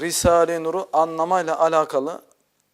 Risale-i Nur'u anlamayla alakalı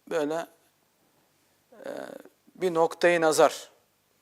böyle e, bir noktayı nazar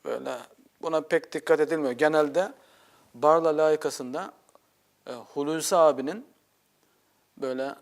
böyle buna pek dikkat edilmiyor. Genelde Barla layıkasında e, Hulusi abinin böyle e,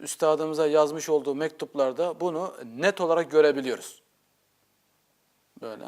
üstadımıza yazmış olduğu mektuplarda bunu net olarak görebiliyoruz. Böyle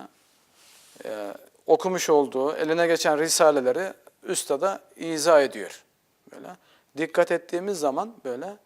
e, okumuş olduğu, eline geçen risaleleri üstada izah ediyor. Böyle dikkat ettiğimiz zaman böyle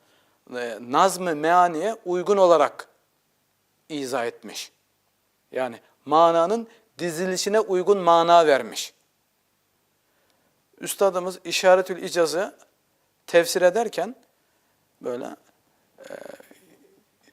e, nazm-ı meaniye uygun olarak izah etmiş. Yani mananın dizilişine uygun mana vermiş. Üstadımız İşaretül İcaz'ı tefsir ederken böyle e,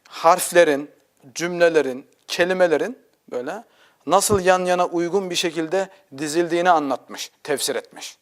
harflerin, cümlelerin, kelimelerin böyle nasıl yan yana uygun bir şekilde dizildiğini anlatmış, tefsir etmiş.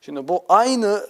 Şimdi bu aynı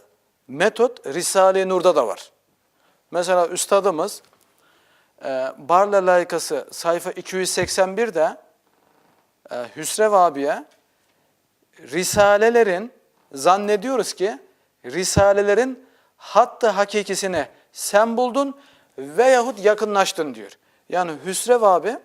metot Risale-i Nur'da da var. Mesela üstadımız e, Barla layıkası sayfa 281'de e, Hüsrev abiye Risalelerin zannediyoruz ki Risalelerin hatta hakikisini sen buldun veyahut yakınlaştın diyor. Yani Hüsrev abi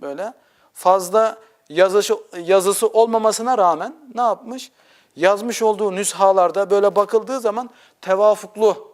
böyle fazla yazışı, yazısı olmamasına rağmen ne yapmış? Yazmış olduğu nüshalarda böyle bakıldığı zaman tevafuklu.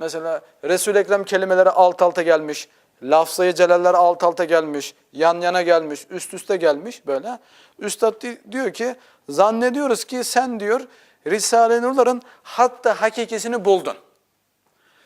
Mesela Resul-i Ekrem kelimeleri alt alta gelmiş, lafzayı celaller alt alta gelmiş, yan yana gelmiş, üst üste gelmiş böyle. Üstad di- diyor ki zannediyoruz ki sen diyor Risale-i Nur'ların hatta hakikisini buldun.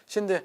Şimdi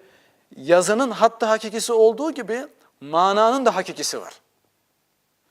yazının hatta hakikisi olduğu gibi mananın da hakikisi var.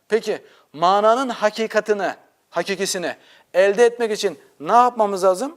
Peki mananın hakikatini, hakikisini elde etmek için ne yapmamız lazım?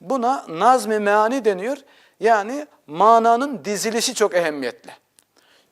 Buna nazm-i meani deniyor. Yani mananın dizilişi çok ehemmiyetli.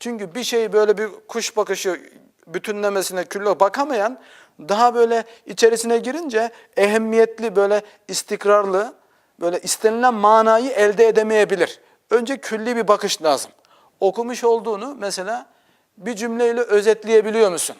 Çünkü bir şeyi böyle bir kuş bakışı bütünlemesine külle bakamayan daha böyle içerisine girince ehemmiyetli böyle istikrarlı böyle istenilen manayı elde edemeyebilir. Önce külli bir bakış lazım. Okumuş olduğunu mesela bir cümleyle özetleyebiliyor musun?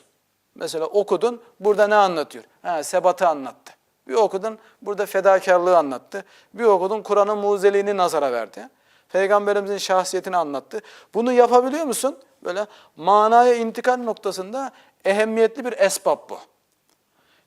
Mesela okudun, burada ne anlatıyor? Ha, sebatı anlattı. Bir okudun, burada fedakarlığı anlattı. Bir okudun, Kur'an'ın muzeliğini nazara verdi. Peygamberimizin şahsiyetini anlattı. Bunu yapabiliyor musun? Böyle manaya intikal noktasında ehemmiyetli bir esbab bu.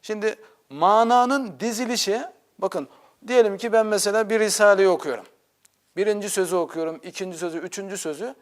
Şimdi mananın dizilişi, bakın diyelim ki ben mesela bir Risale'yi okuyorum. Birinci sözü okuyorum, ikinci sözü, üçüncü sözü.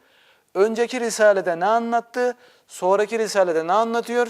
Önceki Risale'de ne anlattı, sonraki Risale'de ne anlatıyor?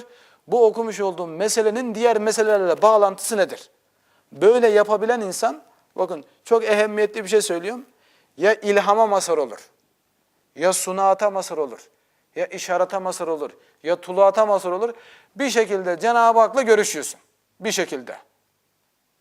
Bu okumuş olduğum meselenin diğer meselelerle bağlantısı nedir? Böyle yapabilen insan, bakın çok ehemmiyetli bir şey söylüyorum. Ya ilhama mazhar olur, ya sunaata mazhar olur, ya işarete mazhar olur, ya tuluata mazhar olur. Bir şekilde Cenab-ı Hak'la görüşüyorsun. Bir şekilde.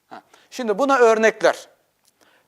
Ha. Şimdi buna örnekler.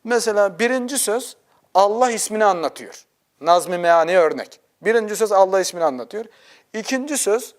Mesela birinci söz Allah ismini anlatıyor. Nazmi meani örnek. Birinci söz Allah ismini anlatıyor. İkinci söz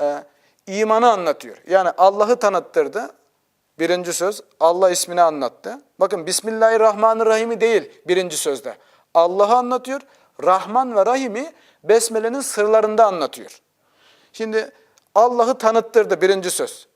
e, imanı anlatıyor. Yani Allah'ı tanıttırdı. Birinci söz Allah ismini anlattı. Bakın Bismillahirrahmanirrahim'i değil birinci sözde. Allah'ı anlatıyor. Rahman ve Rahim'i Besmele'nin sırlarında anlatıyor. Şimdi Allah'ı tanıttırdı birinci söz.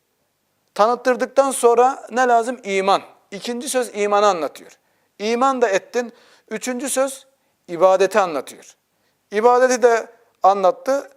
Tanıttırdıktan sonra ne lazım? İman. İkinci söz imanı anlatıyor. İman da ettin. Üçüncü söz ibadeti anlatıyor. İbadeti de anlattı.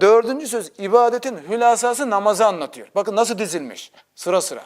Dördüncü söz ibadetin hülasası namazı anlatıyor. Bakın nasıl dizilmiş sıra sıra.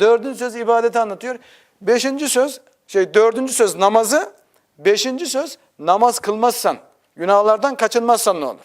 Dördüncü söz ibadeti anlatıyor. Beşinci söz, şey dördüncü söz namazı. Beşinci söz namaz kılmazsan, günahlardan kaçınmazsan ne olur?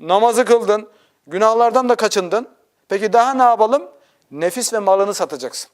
Namazı kıldın, günahlardan da kaçındın. Peki daha ne yapalım? Nefis ve malını satacaksın.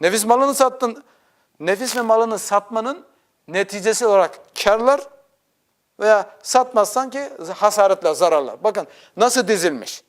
Nefis malını sattın. Nefis ve malını satmanın neticesi olarak karlar veya satmazsan ki hasaretler, zararlar. Bakın nasıl dizilmiş.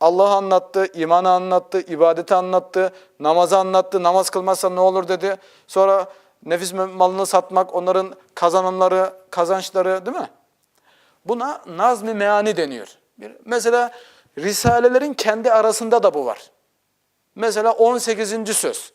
Allah'ı anlattı, imanı anlattı, ibadeti anlattı, namazı anlattı, namaz kılmazsan ne olur dedi. Sonra nefis malını satmak, onların kazanımları, kazançları değil mi? Buna nazmi meani deniyor. Mesela Risalelerin kendi arasında da bu var. Mesela 18. söz.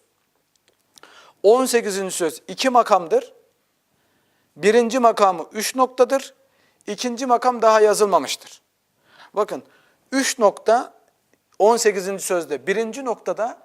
18. söz iki makamdır. Birinci makamı üç noktadır. İkinci makam daha yazılmamıştır. Bakın üç nokta 18. sözde birinci noktada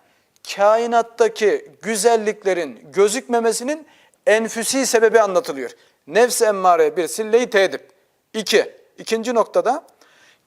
kainattaki güzelliklerin gözükmemesinin enfüsi sebebi anlatılıyor. nefs emmare bir sille-i tedip. İki, ikinci noktada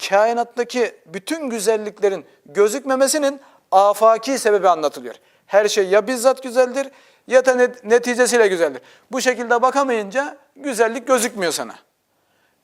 kainattaki bütün güzelliklerin gözükmemesinin afaki sebebi anlatılıyor. Her şey ya bizzat güzeldir ya da net- neticesiyle güzeldir. Bu şekilde bakamayınca güzellik gözükmüyor sana.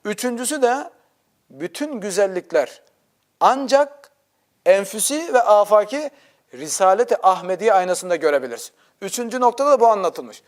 Üçüncüsü de bütün güzellikler ancak enfüsi ve afaki Risalet-i Ahmediye aynasında görebilirsin. Üçüncü noktada da bu anlatılmış.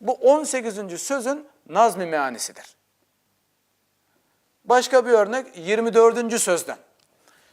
Bu 18. sözün nazmi meanisidir. Başka bir örnek 24. sözden.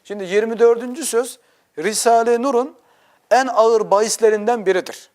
Şimdi 24. söz Risale-i Nur'un en ağır bahislerinden biridir.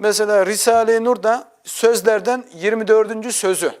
Mesela Risale-i Nur'da sözlerden 24. sözü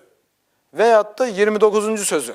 veyahut da 29. sözü.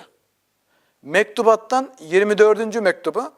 Mektubattan 24. mektubu,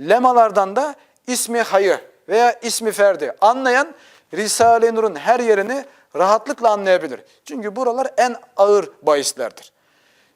lemalardan da ismi hayı veya ismi ferdi anlayan Risale-i Nur'un her yerini rahatlıkla anlayabilir. Çünkü buralar en ağır bahislerdir.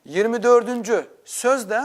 24. sözde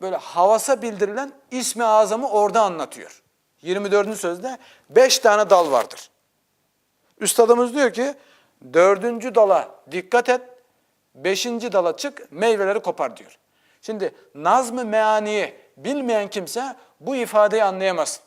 böyle havasa bildirilen ismi azamı orada anlatıyor. 24. sözde 5 tane dal vardır. Üstadımız diyor ki dördüncü dala dikkat et, beşinci dala çık meyveleri kopar diyor. Şimdi nazm-ı meaniyi bilmeyen kimse bu ifadeyi anlayamaz.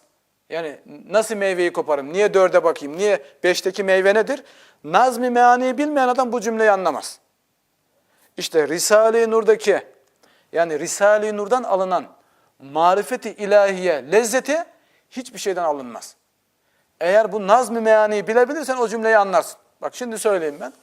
Yani nasıl meyveyi koparım, niye dörde bakayım, niye beşteki meyve nedir? Nazm-ı meaniyi bilmeyen adam bu cümleyi anlamaz. İşte Risale-i Nur'daki yani Risale-i Nur'dan alınan marifeti ilahiye lezzeti hiçbir şeyden alınmaz. Eğer bu nazm-ı meaniyi bilebilirsen o cümleyi anlarsın. Bak şimdi söyleyeyim ben.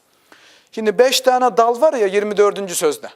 Şimdi beş tane dal var ya 24. sözde.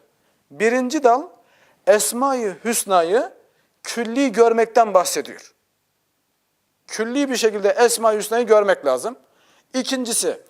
Birinci dal Esma-i Hüsna'yı külli görmekten bahsediyor. Külli bir şekilde Esma-i Hüsna'yı görmek lazım. İkincisi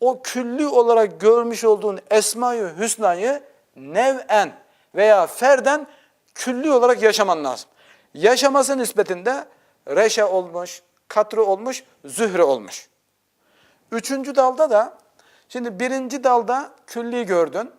o külli olarak görmüş olduğun Esma-i Hüsna'yı nev'en veya ferden külli olarak yaşaman lazım. Yaşaması nispetinde reşe olmuş, katrı olmuş, zühre olmuş. Üçüncü dalda da, şimdi birinci dalda külli gördün,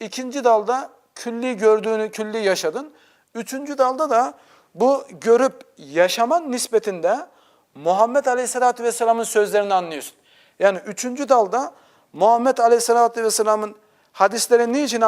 ikinci dalda külli gördüğünü külli yaşadın, üçüncü dalda da bu görüp yaşaman nispetinde Muhammed Aleyhisselatü Vesselam'ın sözlerini anlıyorsun. Yani üçüncü dalda Muhammed Aleyhisselatü Vesselam'ın hadisleri niçin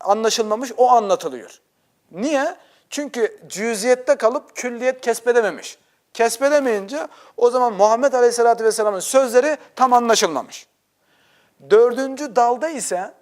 anlaşılmamış o anlatılıyor. Niye? Çünkü cüziyette kalıp külliyet kesbedememiş. Kesbedemeyince o zaman Muhammed Aleyhisselatü Vesselam'ın sözleri tam anlaşılmamış. Dördüncü dalda ise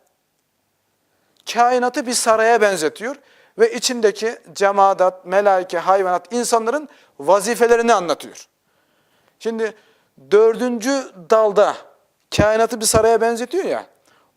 kainatı bir saraya benzetiyor ve içindeki cemaat, melaike, hayvanat, insanların vazifelerini anlatıyor. Şimdi dördüncü dalda kainatı bir saraya benzetiyor ya,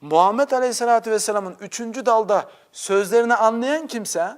Muhammed Aleyhisselatü Vesselam'ın üçüncü dalda sözlerini anlayan kimse,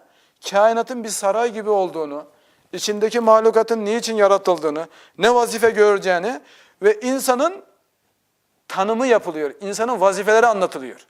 kainatın bir saray gibi olduğunu, içindeki mahlukatın niçin yaratıldığını, ne vazife göreceğini ve insanın tanımı yapılıyor, insanın vazifeleri anlatılıyor.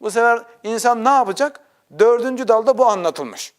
Bu sefer insan ne yapacak? Dördüncü dalda bu anlatılmış.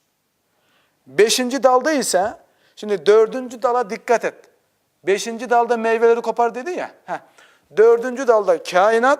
Beşinci dalda ise, şimdi dördüncü dala dikkat et. Beşinci dalda meyveleri kopar dedi ya. Heh. Dördüncü dalda kainat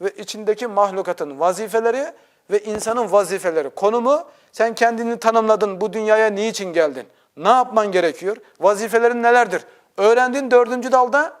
ve içindeki mahlukatın vazifeleri ve insanın vazifeleri. Konumu sen kendini tanımladın, bu dünyaya niçin geldin? Ne yapman gerekiyor? Vazifelerin nelerdir? Öğrendin dördüncü dalda.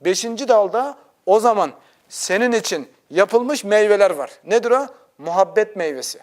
Beşinci dalda o zaman senin için yapılmış meyveler var. Nedir o? Muhabbet meyvesi.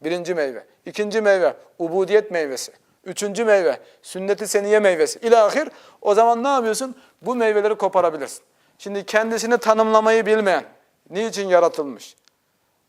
Birinci meyve. İkinci meyve, ubudiyet meyvesi. Üçüncü meyve, sünnet-i seniye meyvesi. İlahir, o zaman ne yapıyorsun? Bu meyveleri koparabilirsin. Şimdi kendisini tanımlamayı bilmeyen, niçin yaratılmış?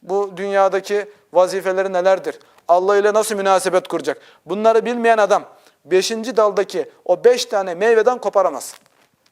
Bu dünyadaki vazifeleri nelerdir? Allah ile nasıl münasebet kuracak? Bunları bilmeyen adam, beşinci daldaki o beş tane meyveden koparamaz.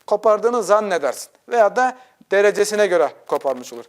Kopardığını zannedersin. Veya da derecesine göre koparmış olur.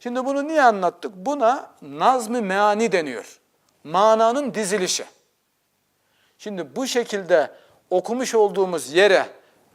Şimdi bunu niye anlattık? Buna nazm-ı meani deniyor. Mananın dizilişi. Şimdi bu şekilde okumuş olduğumuz yere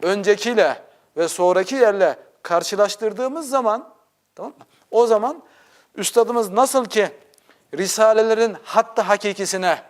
öncekiyle ve sonraki yerle karşılaştırdığımız zaman tamam mı? O zaman üstadımız nasıl ki risalelerin hatta hakikisine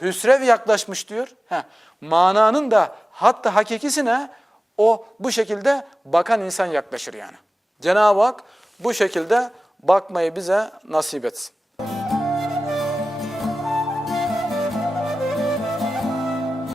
hüsrev yaklaşmış diyor. Heh, mananın da hatta hakikisine o bu şekilde bakan insan yaklaşır yani. Cenab-ı Hak bu şekilde bakmayı bize nasip etsin.